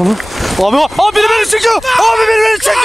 onu. Abi abi biri beni çekiyor. Abi biri beni çekiyor.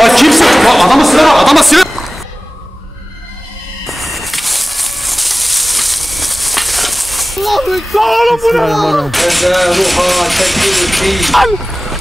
Ya kimsin? Ya adama silah var. Adama silah. Lan oğlum bu ne lan?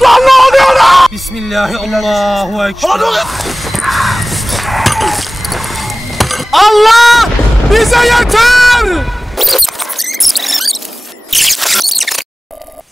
Lan ne oluyor lan? Bismillahirrahmanirrahim. Allah bize yeter.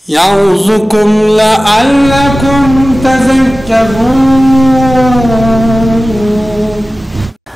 يعظكم لعلكم تذكرون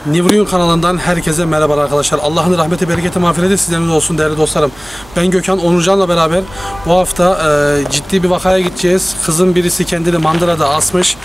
Nivriyun kanalından herkese merhaba arkadaşlar. Allah'ın rahmeti, bereketi, mağfireti sizleriniz olsun değerli dostlarım. Ben Gökhan Onurcan'la beraber bu hafta e, ciddi bir vakaya gideceğiz. Kızın birisi kendini mandırada asmış.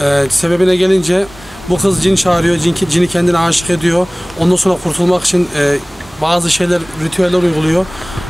E, sebebine gelince bu kız cin çağırıyor, cin, cini kendine aşık ediyor. Ondan sonra kurtulmak için e, bazı şeyler, ritüeller uyguluyor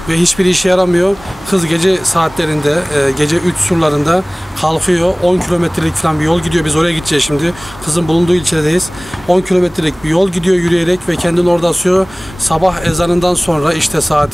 ve hiçbir işe yaramıyor. Kız gece saatlerinde, e, gece 3 surlarında kalkıyor. 10 kilometrelik falan bir yol gidiyor. Biz oraya gideceğiz şimdi. Kızın bulunduğu ilçedeyiz. 10 kilometrelik bir yol gidiyor yürüyerek ve kendini orada asıyor. Sabah ezanından sonra işte saat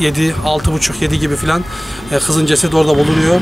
7, 6.30, 7 gibi falan e, kızın cesedi orada bulunuyor.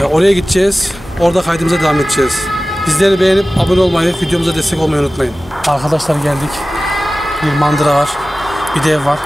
E, oraya gideceğiz. Orada kaydımıza devam edeceğiz. Bizleri beğenip abone olmayı, videomuza destek olmayı unutmayın. Arkadaşlar geldik. Bir mandıra var. Bir de ev var.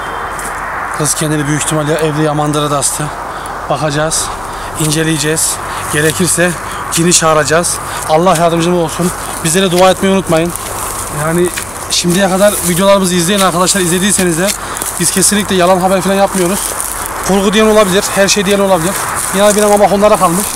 Kız kendini büyük ihtimalle evli mandıra da astı. Bakacağız, inceleyeceğiz. Gerekirse cini çağıracağız. Allah yardımcımız olsun. Bizlere dua etmeyi unutmayın. Yani şimdiye kadar videolarımızı izleyin arkadaşlar. izlediyseniz de biz kesinlikle yalan haber falan yapmıyoruz. Kurgu diyen olabilir, her şey diyen olabilir. Yine bir ama onlara kalmış.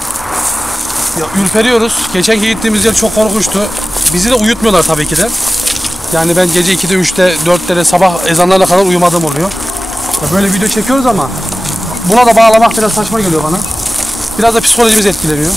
Ya, ürperiyoruz. Geçenki gittiğimiz yer çok korkunçtu. Bizi de uyutmuyorlar tabii ki de. Yani ben gece 2'de, 3'te, 4'te sabah ezanlarına kadar uyumadığım oluyor. Ya böyle video çekiyoruz ama buna da bağlamak biraz saçma geliyor bana. Biraz da psikolojimiz etkileniyor.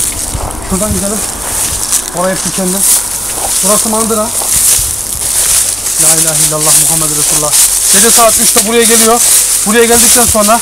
Şuradan gidelim. Oraya hep dikenli. Burası mandıra. La ilahe illallah Muhammed Resulullah. Gece saat 3'te buraya geliyor. Buraya geldikten sonra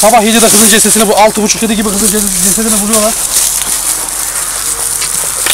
sabah 7'de kızın cesedini bu 6.30-7 gibi kızın ces- cesedini buluyorlar.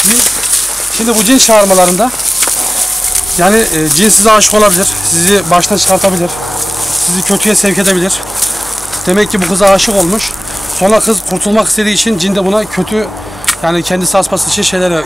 Şimdi, şimdi bu cin çağırmalarında yani e, cin size aşık olabilir. Sizi baştan çıkartabilir. Sizi kötüye sevk edebilir. Demek ki bu kıza aşık olmuş. Sonra kız kurtulmak istediği için cin de buna kötü yani kendisi asması için şeyler ya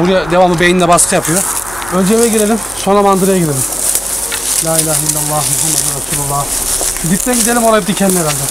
buraya devamlı beyinle baskı yapıyor. Önce eve girelim, sonra mandıraya girelim. La ilahe illallah Muhammed Resulullah. Şu gidelim oraya dikenli herhalde.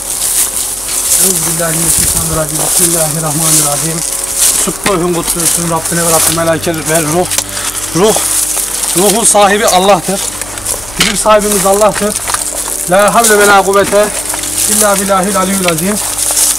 Euzubillahimineşşeytanirracim. Bismillahirrahmanirrahim. Subbuhun kutlusun Rabbine ve Rabbim ruh. Ruh. Ruhun sahibi Allah'tır. Bizim sahibimiz Allah'tır. La havle ve la kuvvete illa billahil aliyyül azim.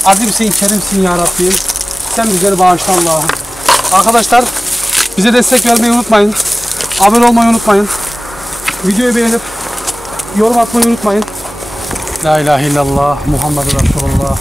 Azimsin, kerimsin ya Rabbim. Sen bizleri bağışla Allah'ım. Arkadaşlar bize destek vermeyi unutmayın. Abone olmayı unutmayın. Videoyu beğenip yorum atmayı unutmayın. La ilahe illallah Muhammed Resulullah.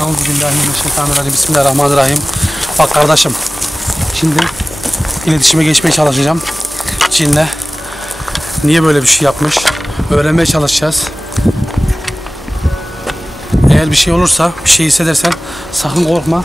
Euzubillahimineşşeytanirracim. Bismillahirrahmanirrahim. Bak kardeşim. Şimdi iletişime geçmeye çalışacağım. Cinle. Niye böyle bir şey yapmış? Öğrenmeye çalışacağız. Eğer bir şey olursa, bir şey hissedersen sakın korkma.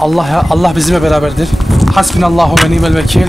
Allah Allah bizimle beraberdir. Hasbinallahu ve ni'mel vekil.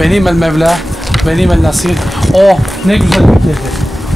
Ve ni'mel mevla. Ve ni'mel nasir. O ne güzel vekildir.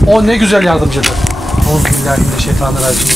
O ne güzel yardımcıdır. Euzubillahimineşşeytanirracim.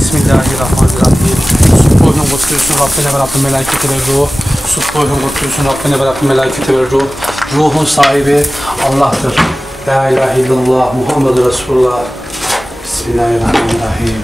Bismillahirrahmanirrahim. Subbuhun kutluyorsun Rabbine ve Rabbim meleketi ve ruh. Subbuhun kutluyorsun Rabbine ve Rabbim meleketi ve ruh. Ruhun sahibi Allah'tır. La ilahe illallah Muhammed Resulullah. Bismillahirrahmanirrahim.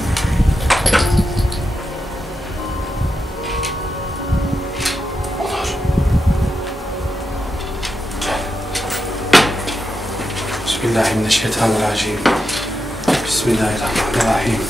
Bismillahirrahmanirrahim. Bismillahirrahmanirrahim.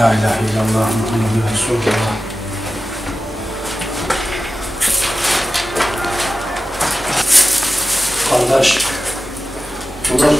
La ilahe illallah Muhammed Resulullah. Kardeş, bunlar,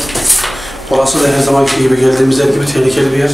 burası da her zamanki gibi geldiğimiz yer gibi tehlikeli bir yer.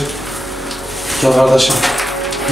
Gel kardeşim,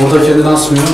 burada kendini asmıyor.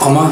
Ama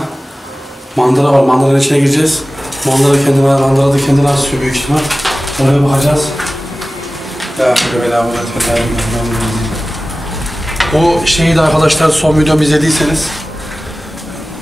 mandıra var, mandıranın içine gireceğiz. Mandıra kendini, mandıra da kendini asıyor büyük ihtimal. Oraya bakacağız. La havle ve la kuvvete illa billah. Bu şeyi de arkadaşlar son videomu izlediyseniz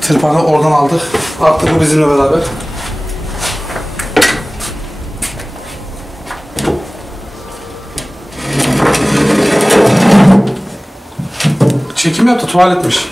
tırpanı oradan aldık. Attık bu bizimle beraber. Çekim yaptı tuvaletmiş.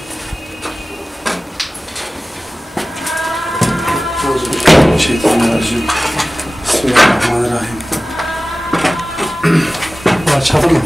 Şeytanirracim. Bismillahirrahmanirrahim. Bu açıldı mı?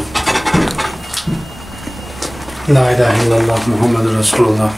La ilahe illallah Muhammed Resulullah.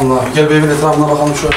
Allah gel bir evin etrafına bakalım şöyle.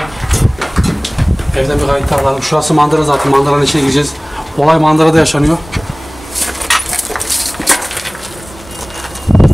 Evden bir kayıt alalım. Şurası mandıra zaten. Mandıranın içine gireceğiz. Olay mandırada yaşanıyor.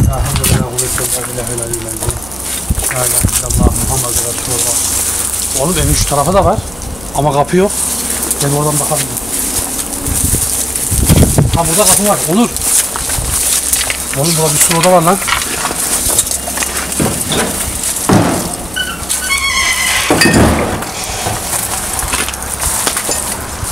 La havle ve la kuvvete illa billahil aliyyil azim. La ilahe illallah Muhammed Resulullah. Oğlum evin şu tarafı da var. Ama kapı yok. Gel oradan bakalım. Ha burada kapı var. Olur. Oğlum burada bir sürü oda var lan.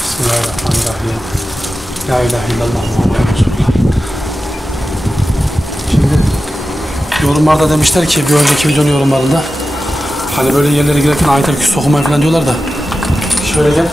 Bismillahirrahmanirrahim. La ilahe illallah. Şimdi yorumlarda demişler ki bir önceki videonun yorumlarında hani böyle yerlere girerken ayet kürsü okumayı falan diyorlar da şöyle gel.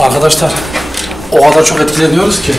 Arkadaşlar o kadar çok etkileniyoruz ki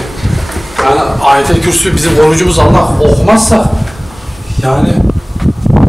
yani ayet kürsü bizim koruyucumuz Allah okumazsa yani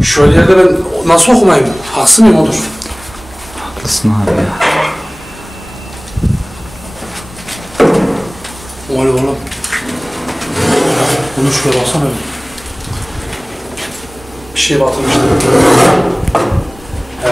şöyle yerde ben nasıl okumayayım? Haksız mıyım odur? Haklısın abi ya. Oğlum oğlum. Bunu şuraya baksana. Bir şey batırmıştı. Bak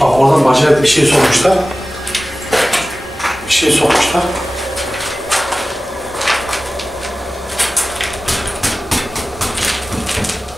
oradan bacaya bir şey sokmuşlar. Bir şey sokmuşlar.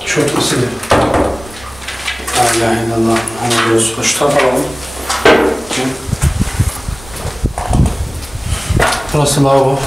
Çökmesini. La ilahe illallah Muhammed. Şu tarafa alalım. Gel. Burası lavabo.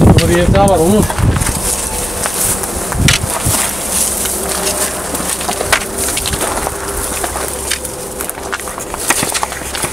Burada bir ev daha var Onur.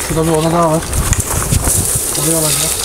Şurada bir oda daha var. Oraya alacağız.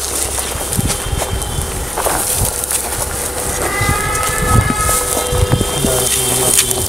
Bismillahirrahmanirrahim. Bismillahirrahmanirrahim.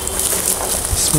Bismillah ya Fettah. Bismillah ya Fettah.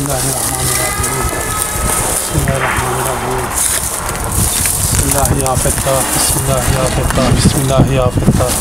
Bismillah ya Fettah.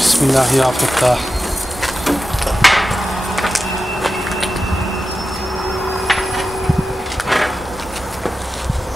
Bismillah ya Fettah.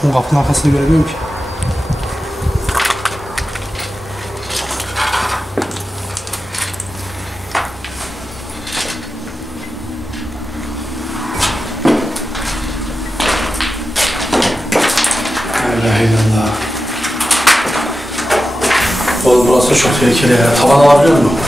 O kapının arkasını göremiyorum ki. La ilahe illallah. Oğlum burası çok tehlikeli ya. Tavan alabiliyor musun?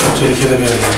Çok tehlikeli bir yer ya.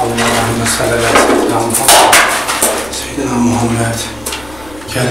Allahümme salli ala seyyidina Muhammed. Seyyidina Muhammed. Gel.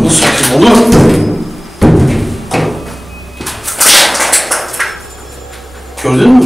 Bunu satayım olur. Gördün mü?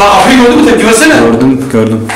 Lan kapıyı gördün mü? Tepki versene. Gördüm, gördüm.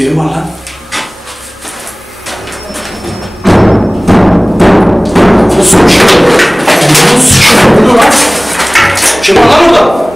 Var lan. Nasıl bir şey? Nasıl bir şey? Bu lan? Kim var lan orada?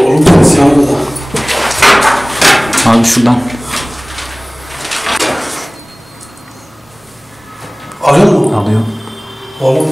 Oğlum polis yanında da. Abi şuradan. Alıyor mu? Alıyor. Oğlum.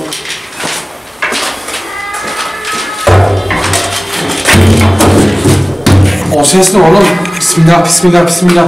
O ses ne oğlum? Bismillah, bismillah, bismillah.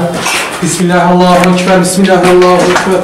Bismillah, Allahu Ekber, Bismillah, Allahu Ekber.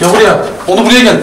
Gel buraya. Onu buraya gel.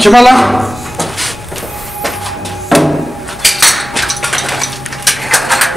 Kim lan?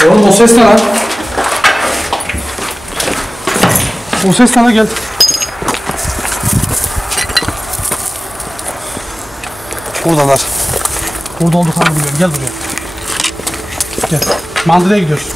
Oğlum o ses ne lan? O ses ne lan gel. Buradalar. Burada olduklarını biliyorum. Gel buraya. Gel. Mandıraya gidiyoruz.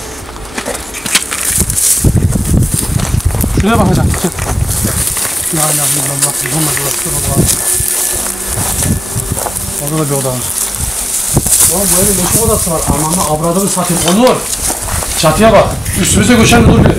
Şuraya bakacaksın. Gel. La ilahe illallah. Muhammed Resulullah. Orada da bir oda var. Oğlum bu evin çok odası var. Anamı avradını satayım. Onur. Çatıya bak. Üstümüze göçen dur bir.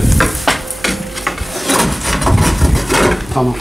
Tamam.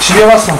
Çiviye basma.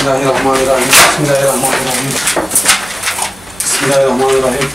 Bismillahirrahmanirrahim. Bismillahirrahmanirrahim. Bismillahirrahmanirrahim.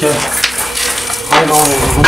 Gel. Haydi Allah'ım.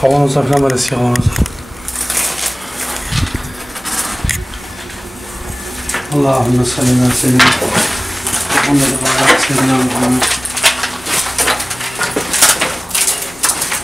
Kavanoza falan var eski kavanoza. Allahümme salli ala seyyidina Muhammed ve ala seyyidina Muhammed.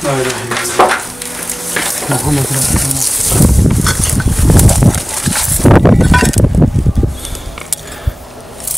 La ilahe illallah. Muhammed Resulullah.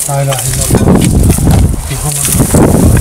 La ilahe illallah. Muhammed Resulullah.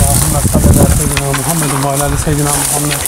Allahümme salli ala seyyidina Muhammed ve ala seyyidina Muhammed.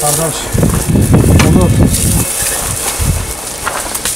Kardeş.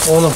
Oğlum.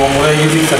Ulan Oraya girdik de.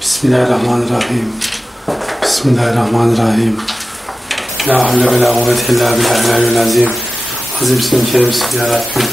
Bismillahirrahmanirrahim. Bismillahirrahmanirrahim. La havle ve la kuvvete illa billahi al azim. Azimsin, kerimsin ya Rabbim.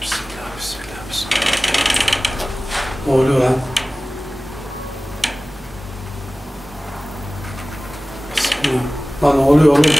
Bismillah, bismillah, bismillah. Ne oluyor lan? Bismillah. Lan ne oluyor oğlum?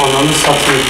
Ananı satayım.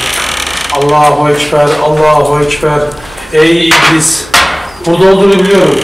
Allahu Ekber, Allahu Ekber. Ey iblis! Burada olduğunu biliyorum.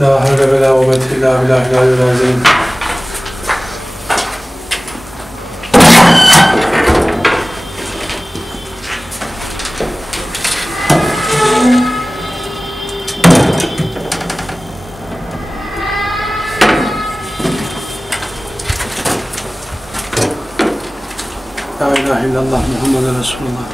La havle ve la kuvvete illa billahil aliyyil azim. La ilahe illallah Muhammed Resulullah.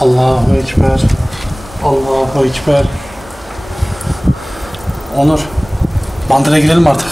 Allahu Ekber. Allahu Ekber. Onur. Mandıra gidelim artık.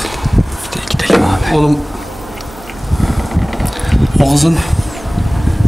Gidelim abi. Oğlum. O kızın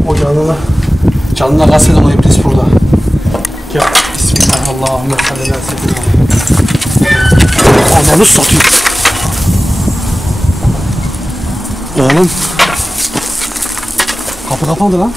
o canını canına kastet o iblis burada. Gel. Bismillah. Allahümme salli ala seyyidina. Ananı satayım. Oğlum. Kapı kapandı lan.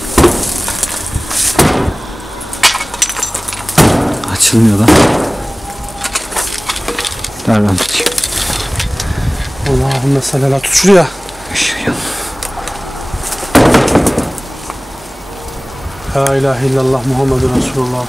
Açılmıyor lan. Ver ben tutayım. Allahümme salli ala tut şuraya. Yan. La ilahe illallah Muhammedun Resulullah.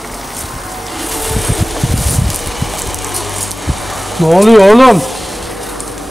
Ne oluyor oğlum?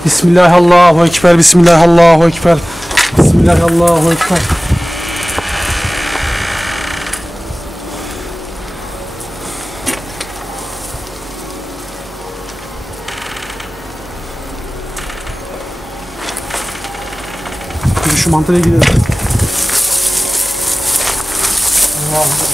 Bismillah Allahu Ekber, Bismillah Allahu Ekber. Bismillah Allahu Ekber. Yürü şu mantıya gidelim.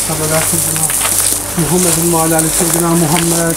Salli ala seyyidina Muhammedin ve seyyidina Muhammed.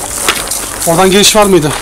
Oradan giriş var mıydı?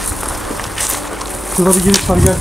Burada bir giriş var gel.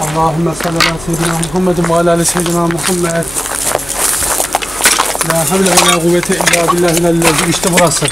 Allahümme salli ala seyyidina Muhammedin ve ala seyyidina Muhammed. La havle ve la kuvvete illa billahil aliyyil İşte burası.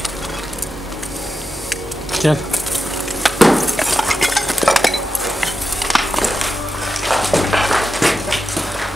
Gel.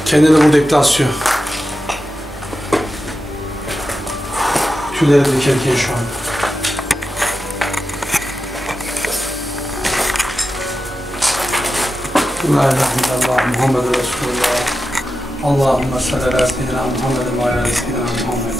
Kendini burada iple asıyor. Tüyleri diken diken şu an. La ilahe illallah Muhammed Resulullah. Allahümme salli ala seyyidina Muhammed ve ala seyyidina Muhammed.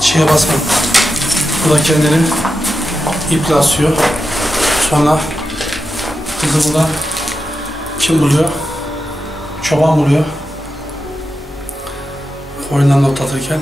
şeye basın. Bu da kendini iple asıyor. Sonra kızı burada kim buluyor? Çoban buluyor. Koyundan otlatırken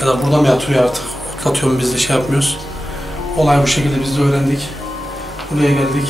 ya da burada mı yatıyor artık? Otlatıyor mu biz de şey yapmıyoruz. Olay bu şekilde biz de öğrendik. Buraya geldik.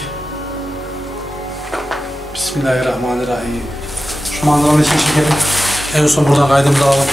Bismillahirrahmanirrahim. Şu manzaranın içine çekelim. En son buradan kaydımızı alalım.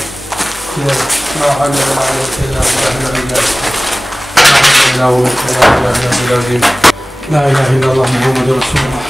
La ilahe illallah Muhammedur Resulullah.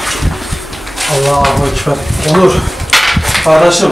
Allahu Ekber. Onur. Kardeşim.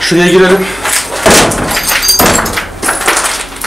Şuraya girelim.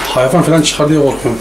Hayvan falan çıkar diye korkuyorum.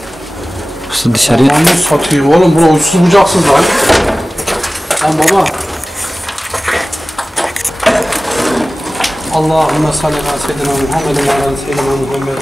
Usta dışarıya Aman satayım oğlum bu uçsuz bucaksız lan. Lan baba. Allahümme salli ala seyyidina Muhammed ve ala seyyidina Muhammed.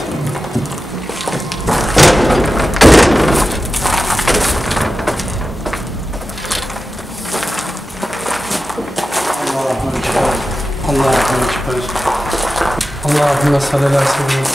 Allahümme salli ala seyyidina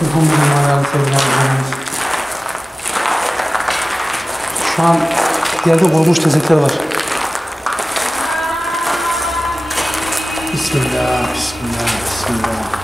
Muhammed ve ala seyyidina Muhammed. Şu an yerde vurulmuş tezekler var. Bismillah, Bismillah, Bismillah.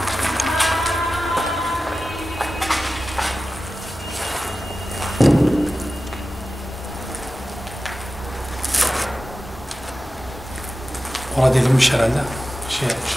Ona delinmiş herhalde. Şey yapmış.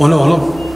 O ne oğlum?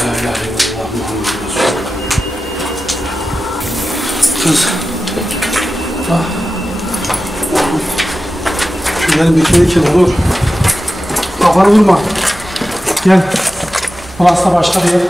La ilahe illallah Muhammed Resulullah. Kız. Ah. Tüylerim diken diken olur. Kafanı vurma. Gel. Burası da başka bir yer.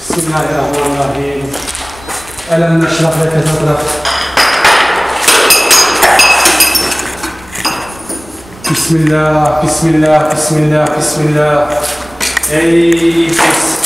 Bismillahirrahmanirrahim. Ellerinde şirak ve ketatla. Bismillah, Bismillah, Bismillah, Bismillah. Ey pis.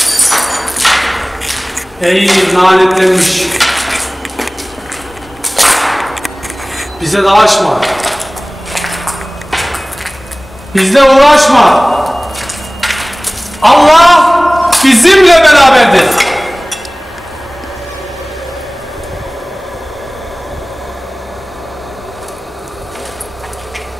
Ey lanetlenmiş. Bize dalaşma. Bizle uğraşma. Allah bizimle beraberdir.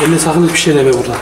Eline sakın hiçbir şey deme burada.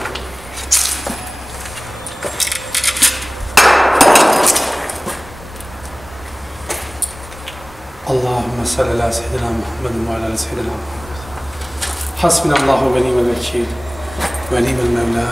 Allahümme salli ala seyyidina Muhammedin ve ala seyyidina Muhammed. Hasbinallahu ve ni'mel. Ve ni'mel mevla.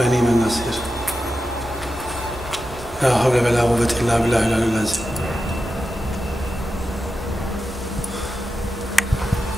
Ve ni'mel nasir. La havle ve la kuvvete illa billahil aliyyil azim.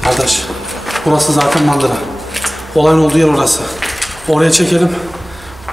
Kardeş, burası zaten mandıra. Olayın olduğu yer orası. Oraya çekelim,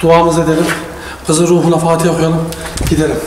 duamızı edelim, kızın ruhuna Fatiha okuyalım, gidelim.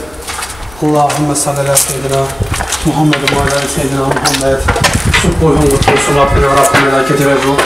Allahümme salli ala seyyidina Muhammedin ve ala seyyidina Muhammed. Rabbine ve Rabbine melaketi ve ruh.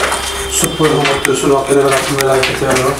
Subboyhum mutlusun Rabbine ve Rabbine melaketi ve ruh.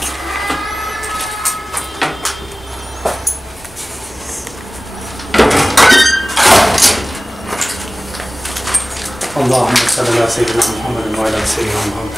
Allahümme salli ala seyyidina Muhammedin ve ala seyyidina Muhammed.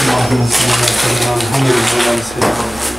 Allahümme salli ala seyyidina Muhammedin ve ala seyyidina Muhammed.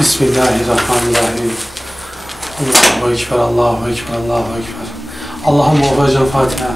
Bismillahirrahmanirrahim. Allahu Ekber, Allahu Ekber, Allahu Ekber. Allah'ım muhafazan Fatiha.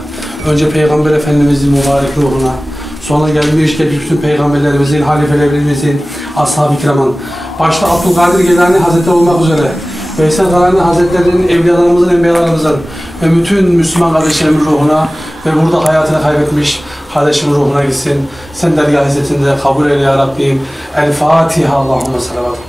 Önce Peygamber Efendimizin mübarek ruhuna, sonra gelmiş geçmiş bütün peygamberlerimizin, halifelerimizin, ashab-ı kiramın, başta Abdülkadir Gelani Hazretleri olmak üzere, Veysel Karani Hazretleri'nin, evliyalarımızın, enbiyalarımızın ve bütün Müslüman kardeşlerimin ruhuna ve burada hayatını kaybetmiş Kardeşimin ruhuna gitsin. Sen dergah izzetinde kabul eyle ya Rabbim. El Fatiha. Allahümme salavat.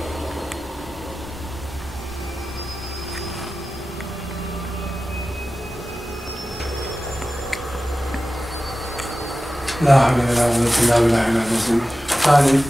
La havle ve la kuvvete illa billahil azim. Yani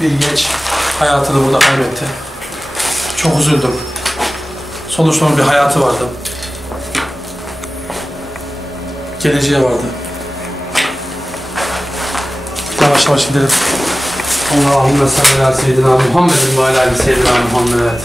bir genç hayatını burada kaybetti. Çok üzüldüm. Sonuçta onun bir hayatı vardı. Geleceği vardı. Yavaş yavaş gidelim. Allahümme salli ala seyyidina Muhammedin ve ala seyyidina Muhammed.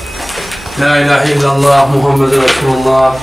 La ilahe illallah Muhammedun Resulullah.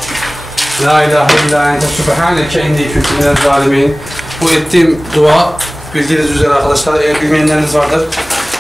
La ilahe illa ente subhaneke inni kuntu zalimin. Bu ettiğim dua bildiğiniz üzere arkadaşlar eğer bilmeyenleriniz vardır.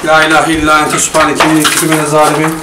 La ilahe illa ente subhaneke inni kuntu zalimin.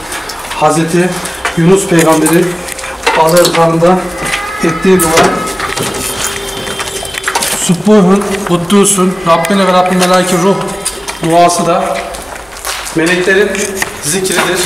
Hazreti Yunus peygamberin balığın karnında ettiği dua Subbuhun, Kuddusun, Rabbine ve Rabbin Melaike Ruh duası da meleklerin zikridir.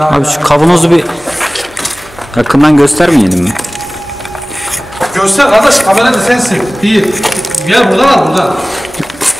Abi şu kavanozu bir yakından göstermeyelim mi? Göster kardeş kamerada sensin. İyi. Gel buradan al buradan.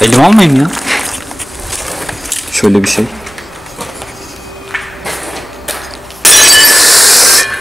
Elim almayayım ya. Şöyle bir şey.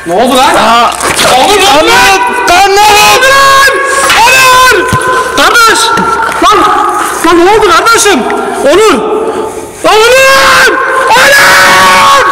Ne oldu lan? Olur lan! Lan ne oldu lan? Onur! Kardeş! Lan! Lan ne oldu kardeşim? Onur! Lan Onur! Onur!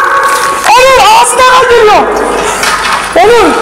Onur ağzına kaldırıyor! Onur!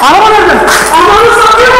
Araba nerede? Arabanı satayım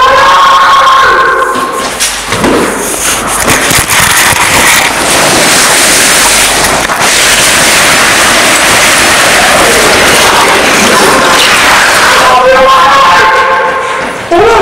Onur!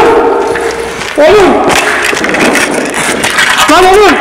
Onur! Lan Onur!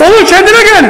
Onur kendine gel!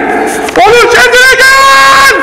Onur kendine gel!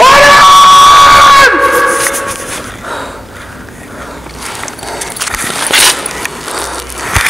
Onur!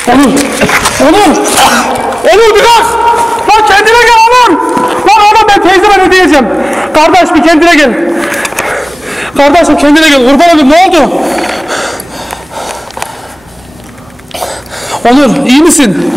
Onur! Onur! Onur bir kalk! Lan kendine gel Onur! Lan oğlum ben teyzeme ne diyeceğim? Kardeş bir kendine gel. Kardeşim kendine gel. Kurban olayım ne oldu? Onur iyi misin?